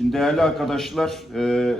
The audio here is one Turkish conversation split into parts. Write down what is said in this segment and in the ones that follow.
Şimdi değerli arkadaşlar, e,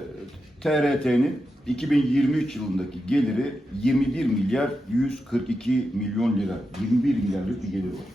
TRT'nin 2023 yılındaki geliri 21 milyar 142 milyon lira. 21 milyarlık bir gelir var.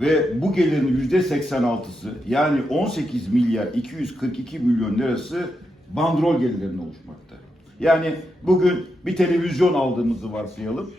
Ve bu gelirin yüzde 86'sı yani 18 milyar 242 milyon lirası bandrol gelirlerinden oluşmakta. Yani bugün bir televizyon aldığımızı varsayalım.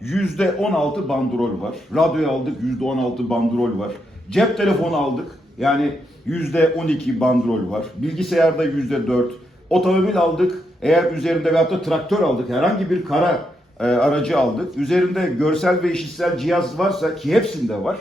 Yüzde 16 bandrol var. Radyo aldık yüzde 16 bandrol var. Cep telefonu aldık. Yani yüzde 12 bandrol var. Bilgisayarda yüzde 4. Otomobil aldık. Eğer üzerinde veyahut da traktör aldık. Herhangi bir kara e, aracı aldık. Üzerinde görsel ve işitsel cihaz varsa ki hepsinde var.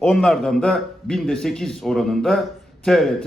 Onlardan da binde 8 oranında TRT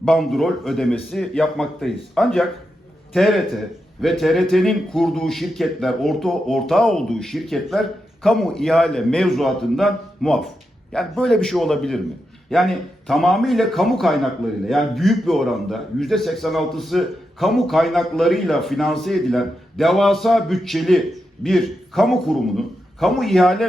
bandrol ödemesi yapmaktayız. Ancak TRT ve TRT'nin kurduğu şirketler, orta, ortağı olduğu şirketler kamu ihale mevzuatından muaf. Yani böyle bir şey olabilir mi? Yani tamamıyla kamu kaynaklarıyla yani büyük bir oranda yüzde 86'sı kamu kaynaklarıyla finanse edilen devasa bütçeli bir kamu kurumunun kamu ihale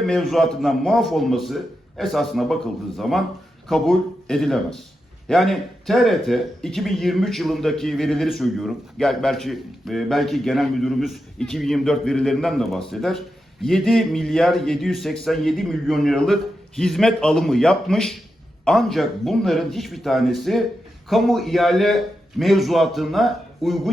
mevzuatından muaf olması esasına bakıldığı zaman kabul edilemez. Yani TRT 2023 yılındaki verileri söylüyorum. Gel belki e, belki genel müdürümüz 2024 verilerinden de bahseder. 7 milyar 787 milyon liralık hizmet alımı yapmış. Ancak bunların hiçbir tanesi kamu ihale mevzuatına uygun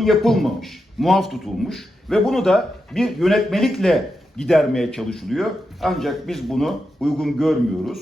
yapılmamış, muaf tutulmuş ve bunu da bir yönetmelikle gidermeye çalışılıyor. Ancak biz bunu uygun görmüyoruz.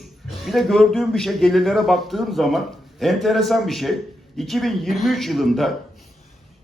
Bir de gördüğüm bir şey gelirlere baktığım zaman enteresan bir şey. 2023 yılında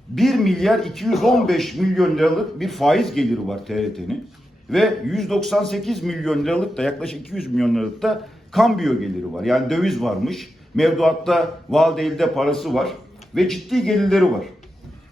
1 milyar 215 milyon liralık bir faiz geliri var TRT'nin ve 198 milyon liralık da yaklaşık 200 milyon liralık da kambiyo geliri var. Yani döviz varmış. Mevduatta valide parası var ve ciddi gelirleri var.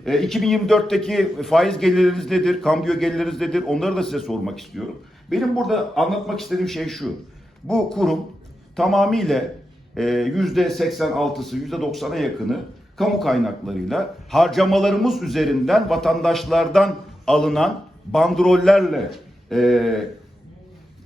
E, 2024'teki faiz gelirleriniz nedir? Kambiyo gelirleriniz nedir? Onları da size sormak istiyorum. Benim burada anlatmak istediğim şey şu. Bu kurum tamamıyla e, yüzde 86'sı, yüzde 90'a yakını kamu kaynaklarıyla harcamalarımız üzerinden vatandaşlardan alınan bandrollerle e,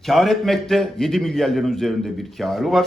kar etmekte. 7 milyar liranın üzerinde bir karı var.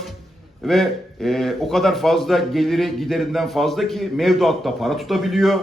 Ve e, o kadar fazla geliri giderinden fazla ki mevduatta para tutabiliyor.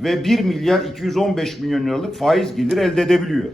Ve 1 milyar 215 milyon liralık faiz gelir elde edebiliyor.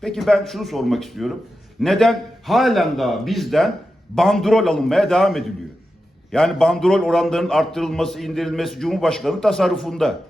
Peki ben şunu sormak istiyorum. Neden halen daha bizden bandrol alınmaya devam ediliyor? Yani bandrol oranlarının arttırılması, indirilmesi Cumhurbaşkanı tasarrufunda.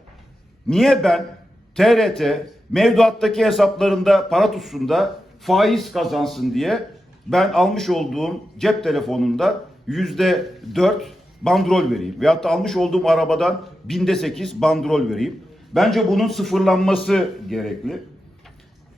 Niye ben TRT mevduattaki hesaplarında para tutsun da faiz kazansın diye ben almış olduğum cep telefonunda yüzde dört bandrol vereyim. Veyahut da almış olduğum arabadan binde sekiz bandrol vereyim. Bence bunun sıfırlanması gerekli.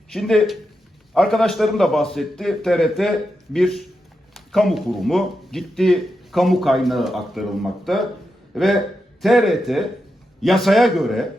Şimdi arkadaşlarım da bahsetti. TRT bir kamu kurumu. Ciddi kamu kaynağı aktarılmakta. Ve TRT yasaya göre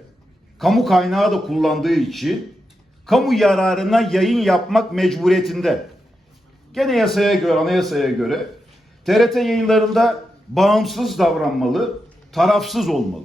kamu kaynağı da kullandığı için kamu yararına yayın yapmak mecburiyetinde. Gene yasaya göre, anayasaya göre TRT yayınlarında bağımsız davranmalı, tarafsız olmalı.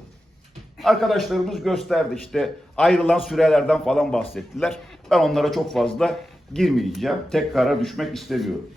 Arkadaşlarımız gösterdi işte ayrılan sürelerden falan bahsettiler. Ben onlara çok fazla girmeyeceğim. Tekrara düşmek istemiyorum.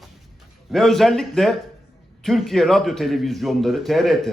Ve özellikle Türkiye Radyo Televizyonları TRT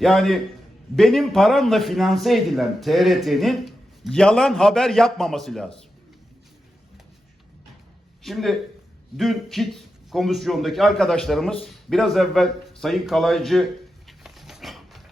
yani benim paramla finanse edilen TRT'nin yalan haber yapmaması lazım. Şimdi dün KİT komisyondaki arkadaşlarımız biraz evvel Sayın Kalaycı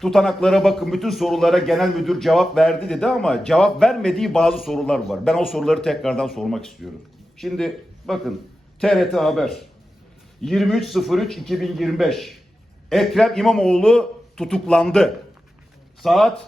tutanaklara bakın bütün sorulara genel müdür cevap verdi dedi ama cevap vermediği bazı sorular var. Ben o soruları tekrardan sormak istiyorum. Şimdi bakın TRT Haber 23.03.2025 Ekrem İmamoğlu tutuklandı. Saat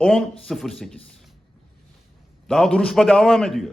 10.08. Daha duruşma devam ediyor.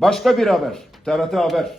Başka bir haber. TRT Haber.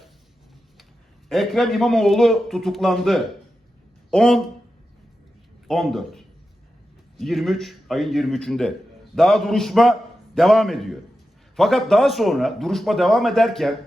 Ekrem İmamoğlu tutuklandı. 10 14 23 ayın 23'ünde. Daha duruşma devam ediyor. Fakat daha sonra duruşma devam ederken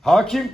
hakim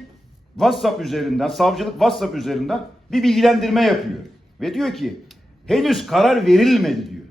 WhatsApp üzerinden, savcılık WhatsApp üzerinden bir bilgilendirme yapıyor. Ve diyor ki henüz karar verilmedi diyor.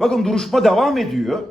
Bakın duruşma devam ediyor.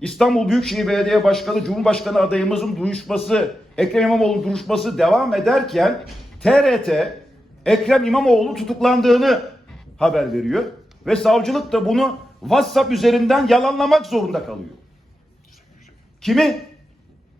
İstanbul Büyükşehir Belediye Başkanı, Cumhurbaşkanı adayımızın duruşması, Ekrem İmamoğlu'nun duruşması devam ederken TRT Ekrem İmamoğlu tutuklandığını haber veriyor. Ve savcılık da bunu WhatsApp üzerinden yalanlamak zorunda kalıyor. Kimi?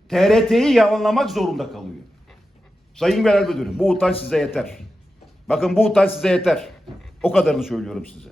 TRT'yi yalanlamak zorunda kalıyor. Sayın Genel Müdürüm bu utanç size yeter. Bakın bu utanç size yeter. O kadarını söylüyorum size.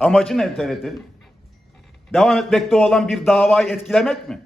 Amacı ne TRT'nin? Devam etmekte olan bir davayı etkilemek mi?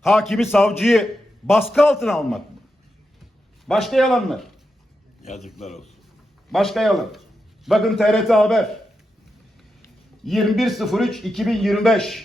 Hakimi, savcıyı baskı altına almak mı? Başka yalanlar. Yazıklar olsun. Başka yalan. Bakın TRT Haber. 21.03.2025.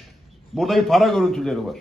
Burada bir para görüntüleri var.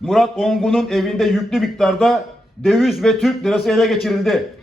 Murat Ongun'un evinde yüklü miktarda döviz ve Türk lirası ele geçirildi.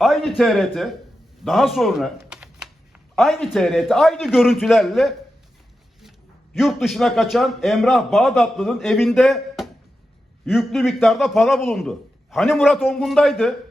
Aynı TRT daha sonra aynı TRT aynı görüntülerle yurt dışına kaçan Emrah Bağdatlı'nın evinde yüklü miktarda para bulundu. Hani Murat Ongun'daydı?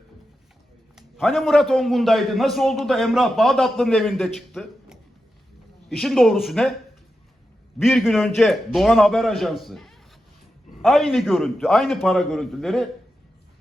Hani Murat Ongun'daydı? Nasıl oldu da Emrah Bağdatlı'nın evinde çıktı? İşin doğrusu ne? Bir gün önce Doğan Haber Ajansı aynı görüntü, aynı para görüntüleri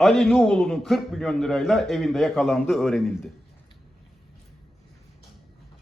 Ali Nuhoğlu'nun 40 milyon lirayla evinde yakalandığı öğrenildi.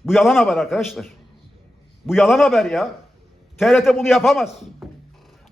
Bu yalan haber arkadaşlar. Bu yalan haber ya. TRT bunu yapamaz.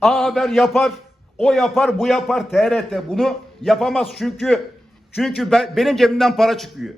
A Haber yapar, o yapar, bu yapar. TRT bunu yapamaz çünkü çünkü ben, benim cebimden para çıkıyor.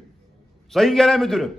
Sayın Genel Müdürüm,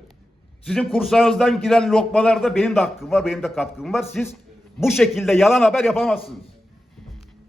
sizin kursağınızdan giren lokmalarda benim de hakkım var, benim de katkım var. Siz bu şekilde yalan haber yapamazsınız.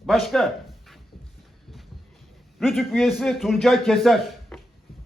Başka? Rütük üyesi Tuncay Keser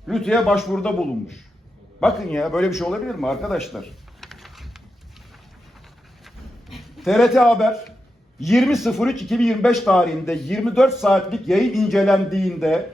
Rütü'ye başvuruda bulunmuş. Bakın ya böyle bir şey olabilir mi arkadaşlar? TRT Haber 20.03.2025 tarihinde 24 saatlik yayın incelendiğinde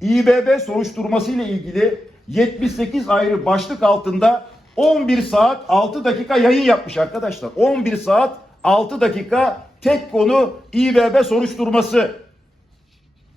İBB soruşturması ile ilgili 78 ayrı başlık altında 11 saat 6 dakika yayın yapmış arkadaşlar. 11 saat 6 dakika tek konu İBB soruşturması.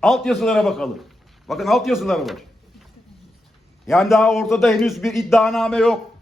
Altyazılara bakalım. Bakın altyazıları var. Yani daha ortada henüz bir iddianame yok.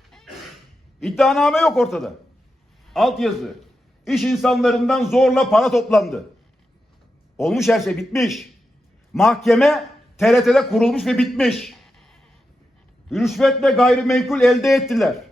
İddianame yok ortada. Altyazı. İş insanlarından zorla para toplandı. Olmuş her şey bitmiş. Mahkeme TRT'de kurulmuş ve bitmiş. Rüşvetle gayrimenkul elde ettiler.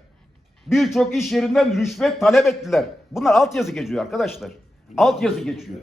Birçok iş yerinden rüşvet talep ettiler. Bunlar altyazı geçiyor arkadaşlar. Altyazı geçiyor.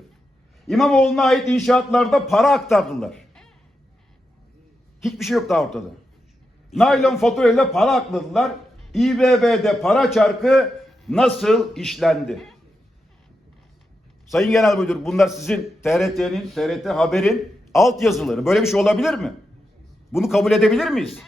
İmamoğlu'na ait inşaatlarda para aktardılar. Hiçbir şey yok daha ortada. Naylon faturayla para akladılar. İBB'de para çarkı nasıl işlendi? Sayın Genel Müdür bunlar sizin TRT'nin, TRT Haber'in altyazıları. Böyle bir şey olabilir mi? Bunu kabul edebilir miyiz?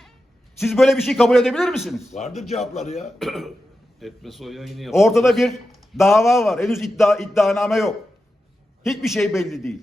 Siz böyle bir şey kabul edebilir misiniz? Vardır cevapları ya. Etmesi o yayını yapıyor. Ortada bir dava var. Henüz iddia iddianame yok. Hiçbir şey belli değil.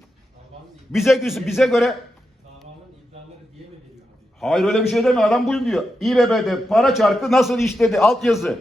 Bize göre bize göre davanın iddiaları diye mi veriyor? Hayır öyle bir şey demiyor. Adam buyum diyor. İBB'de para çarkı nasıl işledi? Altyazı.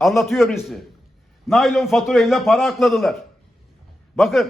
Anlatıyor birisi. Naylon faturayla para akladılar. Bakın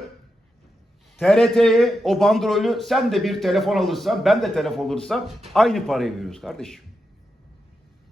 TRT'ye o bandrolü sen de bir telefon alırsan ben de telefon alırsam aynı parayı veriyoruz kardeşim.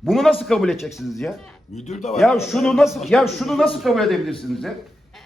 Bunu nasıl kabul edeceksiniz ya? Müdür de var. Ya şunu nasıl ya şunu nasıl kabul edebilirsiniz ya?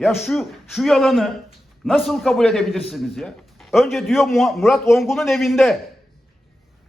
Ya şu şu yalanı nasıl kabul edebilirsiniz ya? Önce diyor Mu- Murat Ongun'un evinde.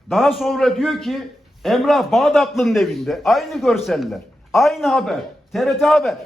Daha sonra diyor ki Emrah Bağdatlı'nın evinde. Aynı görseller. Aynı haber. TRT haber.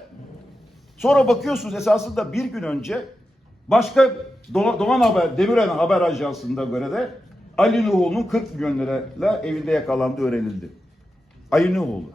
Sonra bakıyorsunuz esasında bir gün önce başka Do- Doğan Haber, Demirören Haber Ajansı'nda göre de Ali Nuhoğlu'nun 40 milyon lirayla evinde yakalandığı öğrenildi. Ali Nuhoğlu.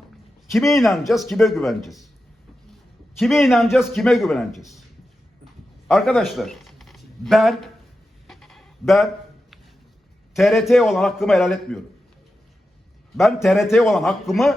Kime inanacağız, kime güveneceğiz? Kime inanacağız, kime güveneceğiz? Arkadaşlar, ben ben TRT'ye olan hakkımı helal etmiyorum. Ben TRT'ye olan hakkımı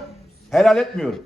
helal etmiyorum.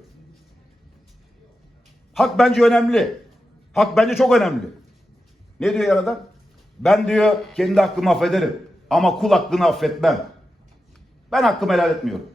Hak bence önemli. Hak bence çok önemli. Ne diyor yaradan? Ben diyor kendi hakkımı affederim. Ama kul hakkını affetmem. Ben hakkımı helal etmiyorum.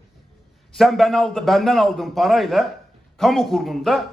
Sen ben aldı, benden aldığın parayla kamu kurumunda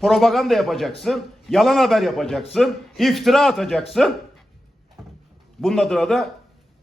propaganda yapacaksın, yalan haber yapacaksın, iftira atacaksın. Bunun adına da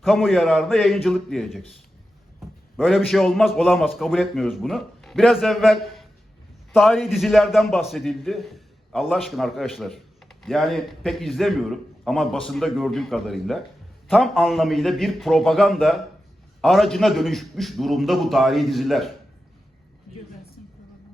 kamu yararına yayıncılık diyeceksin. Böyle bir şey olmaz, olamaz. Kabul etmiyoruz bunu. Biraz evvel tarihi dizilerden bahsedildi. Allah aşkına arkadaşlar. Yani pek izlemiyorum ama basında gördüğüm kadarıyla tam anlamıyla bir propaganda aracına dönüşmüş durumda bu tarihi diziler.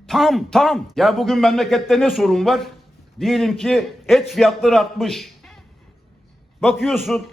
Tam tam. Ya bugün memlekette ne sorun var? Diyelim ki et fiyatları artmış. Bakıyorsun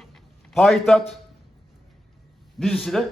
Payitaht dizisine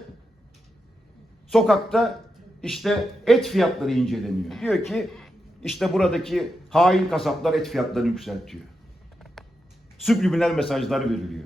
sokakta işte et fiyatları inceleniyor. Diyor ki işte buradaki hain kasaplar et fiyatlarını yükseltiyor. Subliminal mesajlar veriliyor.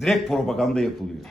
Direkt propaganda yapılıyor.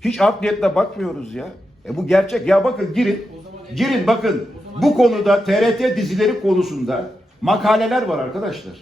Hiç art niyetle bakmıyoruz ya. E bu gerçek. Ya bakın girin. Girin bakın. Bu konuda TRT dizileri konusunda makaleler var arkadaşlar.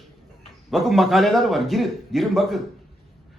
Bakın makaleler var. Girin. Girin bakın.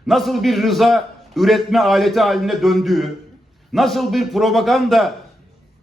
Nasıl bir rıza üretme aleti haline döndüğü, nasıl bir propaganda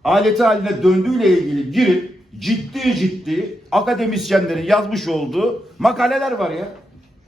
aleti haline döndüğüyle ilgili girin. Ciddi ciddi akademisyenlerin yazmış olduğu makaleler var ya.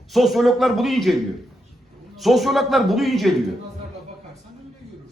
Sosyologlar bunu inceliyor. Sosyologlar bunu inceliyor.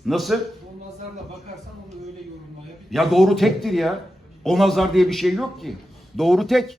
Nasıl? O nazarla bakarsan onu öyle yorumlayabilirsin. Ya doğru tektir ya. O nazar diye bir şey yok ki. Doğru tek.